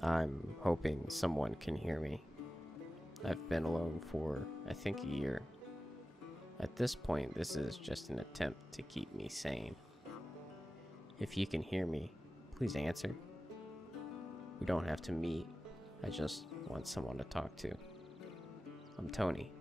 I'm hoping someone can hear me. I've been alone for, I think, a year. At this point, this is just an attempt to keep me sane. If you can hear me, please answer. We don't have to meet. I just want someone to talk to. I'm Tony.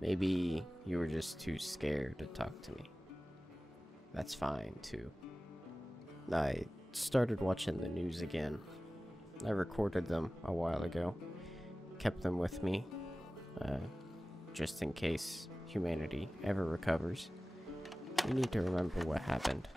Maybe you were just too scared to talk to me. That's fine, too. I started watching the news again. I recorded them a while ago. Kept them with me. Uh, just in case humanity ever recovers. We need to remember what happened.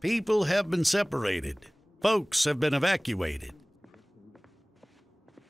People have been separated. Folks have been evacuated.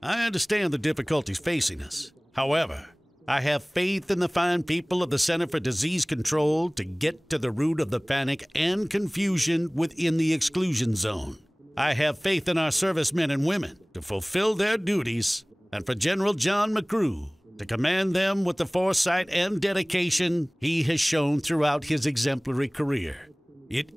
I understand the difficulties facing us. However, I have faith in the fine people of the Center for Disease Control to get to the root of the panic and confusion within the exclusion zone. I have faith in our servicemen and women to fulfill their duties and for General John McGrew to command them with the foresight and dedication he has shown throughout his exemplary career. It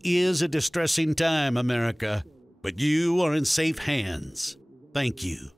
is a distressing time, America, but you are in safe hands. Thank you.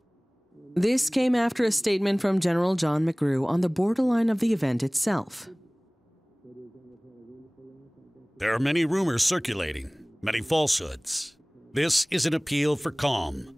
This came after a statement from General John McGrew on the borderline of the event itself. There are many rumors circulating, many falsehoods. This is an appeal for calm.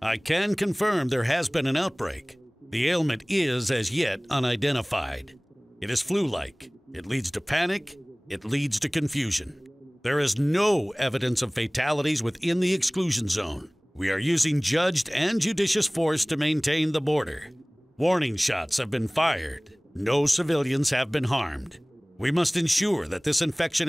I can confirm there has been an outbreak. The ailment is, as yet, unidentified. It is flu like. It leads to panic. It leads to confusion. There is no evidence of fatalities within the exclusion zone. We are using judged and judicious force to maintain the border. Warning shots have been fired. No civilians have been harmed. We must ensure that this infection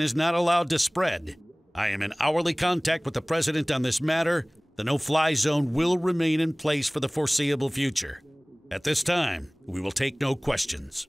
is not allowed to spread. I am in hourly contact with the President on this matter. The no fly zone will remain in place for the foreseeable future. At this time, we will take no questions.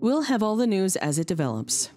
We'll have all the news as it develops.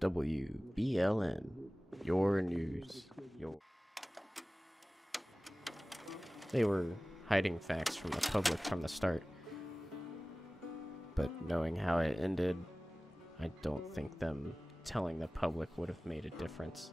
WBLN. Your news. Your. They were hiding facts from the public from the start. But knowing how it ended, I don't think them telling the public would have made a difference.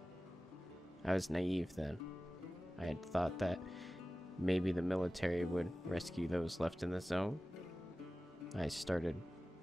I was naive then. I had thought that maybe the military would rescue those left in the zone. I started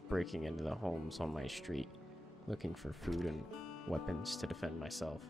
breaking into the homes on my street, looking for food and weapons to defend myself.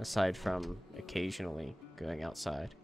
Aside from occasionally going outside,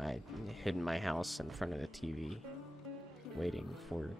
I hid in my house in front of the TV, waiting for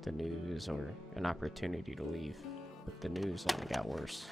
the news or an opportunity to leave. But the news only got worse.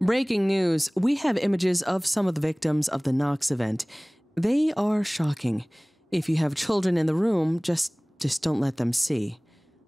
Breaking news we have images of some of the victims of the Knox event. They are shocking. If you have children in the room, just, just don't let them see.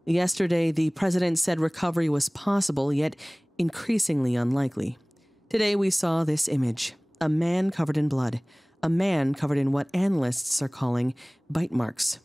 Yesterday, the president said recovery was possible, yet increasingly unlikely. Today, we saw this image a man covered in blood, a man covered in what analysts are calling bite marks.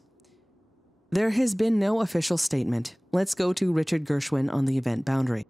There has been no official statement. Let's go to Richard Gershwin on the event boundary.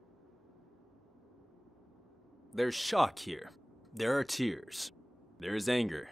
There's shock here. There are tears. There is anger.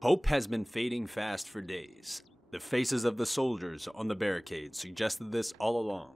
Hope has been fading fast for days. The faces of the soldiers on the barricades suggested this all along.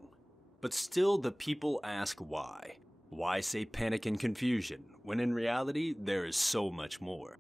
But still, the people ask why. Why say panic and confusion, when in reality, there is so much more?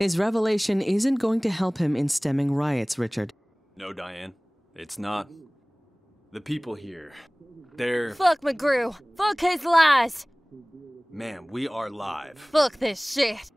His revelation isn't going to help him in stemming riots, Richard. No, Diane, it's not. The people here, they're. Fuck McGrew. Fuck his lies. Man, we are live. Fuck this shit.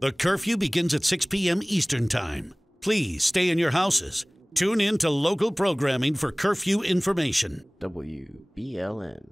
The curfew begins at 6 p.m. Eastern Time. Please stay in your houses. Tune in to local programming for curfew information. WBLN.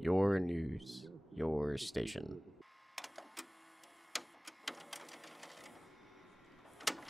Your news. Your station.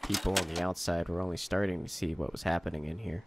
People on the outside were only starting to see what was happening in here.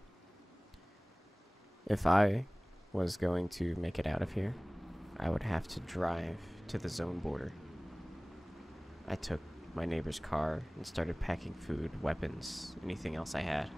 If I was going to make it out of here, I would have to drive to the zone border. I took my neighbor's car and started packing food, weapons, anything else I had.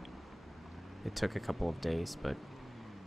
It took a couple of days, but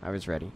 I was ready.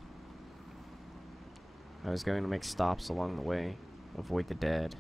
I was going to make stops along the way, avoid the dead,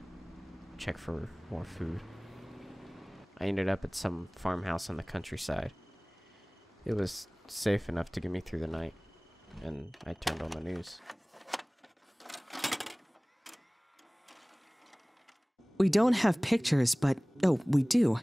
check for more food. I ended up at some farmhouse in the countryside. It was safe enough to get me through the night, and I turned on the news. We don't have pictures, but oh, we do.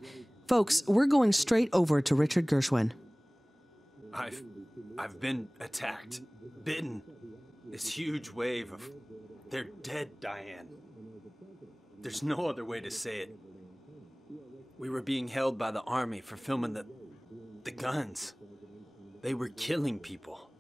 Folks, we're going straight over to Richard Gershwin. I've I've been attacked, bitten. This huge wave of they're dead, Diane. There's no other way to say it. We were being held by the army for filming the the guns. They were killing people.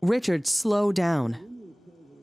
Richard, slow down.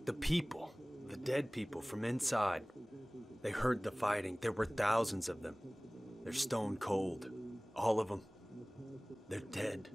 The people, the dead people from inside. They heard the fighting. There were thousands of them. They're stone cold. All of them. They're dead.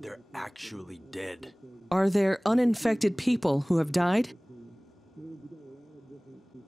They're actually dead. Are there uninfected people who have died?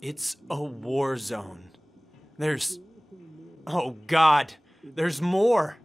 It's a war zone. There's. Oh, God. There's more.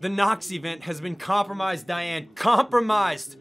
The Knox event has been compromised, Diane. Compromised!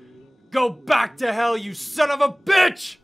Go back to hell, you son of a bitch!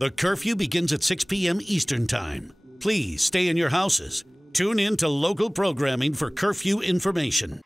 The curfew begins at 6 p.m. Eastern Time. Please stay in your houses. Tune in to local programming for curfew information.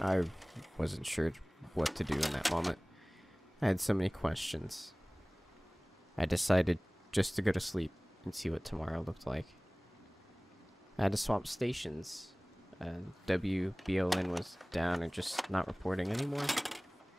I wasn't sure what to do in that moment. I had so many questions. I decided just to go to sleep and see what tomorrow looked like. I had to swap stations, uh, and WBLN was down and just not reporting anymore,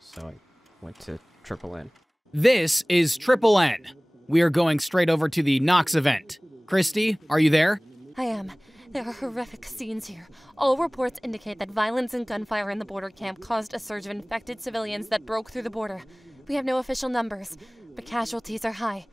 so I went to Triple N. This is Triple N. We are going straight over to the Knox event. Kristy, are you there? I am. There are horrific scenes here. All reports indicate that violence and gunfire in the border camp caused a surge of infected civilians that broke through the border. We have no official numbers, but casualties are high.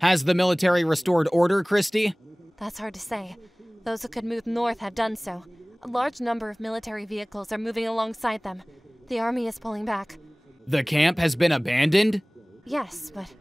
Has the military restored order, Kristy? That's hard to say. Those who could move north have done so. A large number of military vehicles are moving alongside them. The army is pulling back. The camp has been abandoned? Yes, but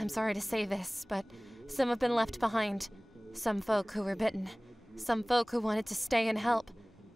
I'm sorry to say this, but some have been left behind. Some folk who were bitten. Some folk who wanted to stay and help.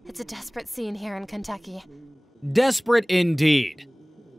It's a desperate scene here in Kentucky. Desperate indeed.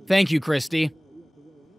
Thank you, Kristy.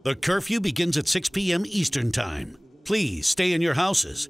The curfew begins at 6 p.m. Eastern Time. Please stay in your houses.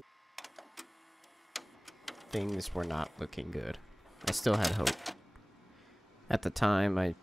Things were not looking good. I still had hope. At the time, I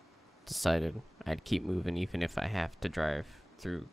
decided I'd keep moving even if I have to drive through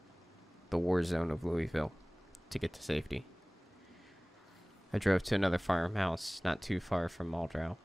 the war zone of Louisville to get to safety. I drove to another farmhouse not too far from Muldraugh.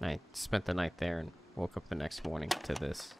I spent the night there and woke up the next morning to this.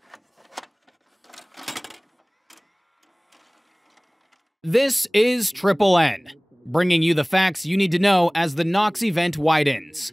This is Triple N, bringing you the facts you need to know as the Knox event widens.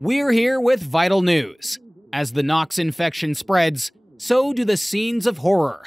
We're here with vital news. As the Knox infection spreads, so do the scenes of horror.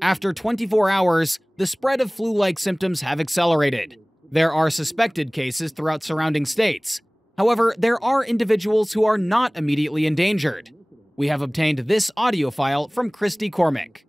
After 24 hours, the spread of flu like symptoms have accelerated. There are suspected cases throughout surrounding states. However, there are individuals who are not immediately endangered. We have obtained this audio file from Kristy Cormick.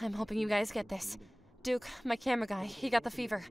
I'm hoping you guys get this. Duke, my camera guy, he got the fever.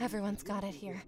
Everyone's got it here.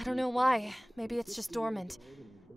I don't know why. Maybe it's just dormant.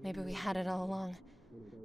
Maybe we had it all along.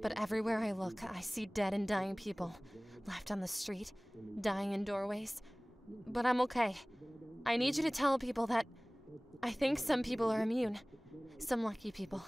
But everywhere I look, I see dead and dying people. Left on the street, dying in doorways. But I'm okay. I need you to tell people that I think some people are immune. Some lucky people.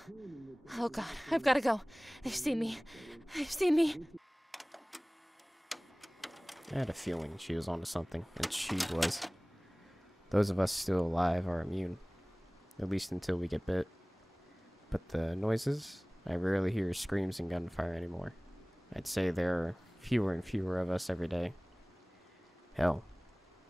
Oh god, I've gotta go. They've seen me. They've seen me. I had a feeling she was onto something, and she was. Those of us still alive are immune, at least until we get bit. But the noises, I rarely hear screams and gunfire anymore. I'd say there are fewer and fewer of us every day. Hell,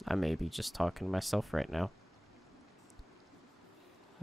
I may be just talking to myself right now.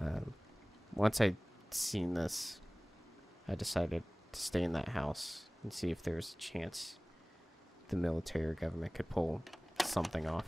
Um, once I'd seen this, I decided to stay in that house and see if there was a chance the military or government could pull something off.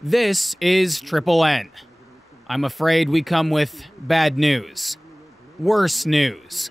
This is Triple N. I'm afraid we come with bad news. Worse news.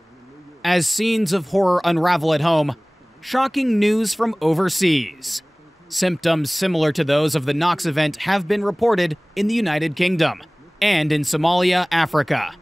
As scenes of horror unravel at home, shocking news from overseas. Symptoms similar to those of the Knox event have been reported in the United Kingdom and in Somalia, Africa.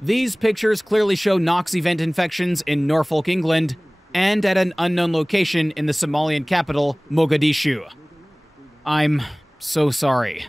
These pictures clearly show Knox event infections in Norfolk, England, and at an unknown location in the Somalian capital, Mogadishu. I'm so sorry.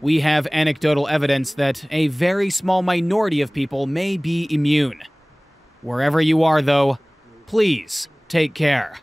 We have anecdotal evidence that a very small minority of people may be immune. Wherever you are, though, please take care.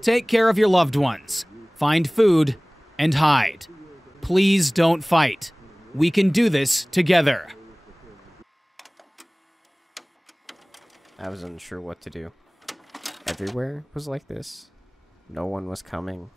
Take care of your loved ones, find food, and hide. Please don't fight. We can do this together. I was unsure what to do. Everywhere was like this. No one was coming.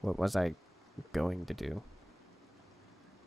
What was I going to do?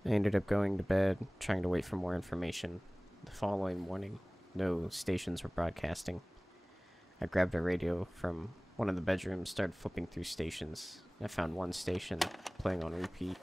I ended up going to bed, trying to wait for more information. The following morning, no stations were broadcasting. I grabbed a radio from one of the bedrooms, started flipping through stations. I found one station playing on repeat.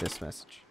This message.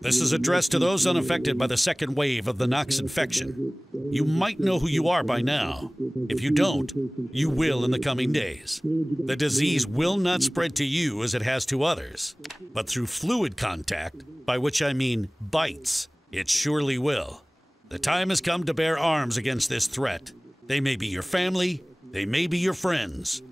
This is addressed to those unaffected by the second wave of the Knox infection. You might know who you are by now. If you don't, you will in the coming days. The disease will not spread to you as it has to others, but through fluid contact, by which I mean bites, it surely will. The time has come to bear arms against this threat. They may be your family, they may be your friends.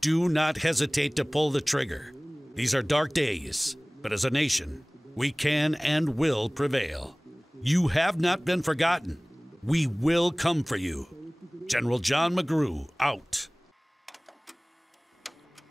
Do not hesitate to pull the trigger. These are dark days, but as a nation, we can and will prevail. You have not been forgotten. We will come for you. General John McGrew, out.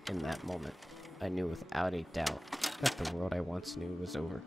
In that moment, I knew without a doubt that the world I once knew was over.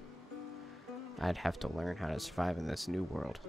I'd have to learn how to survive in this new world.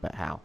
But how?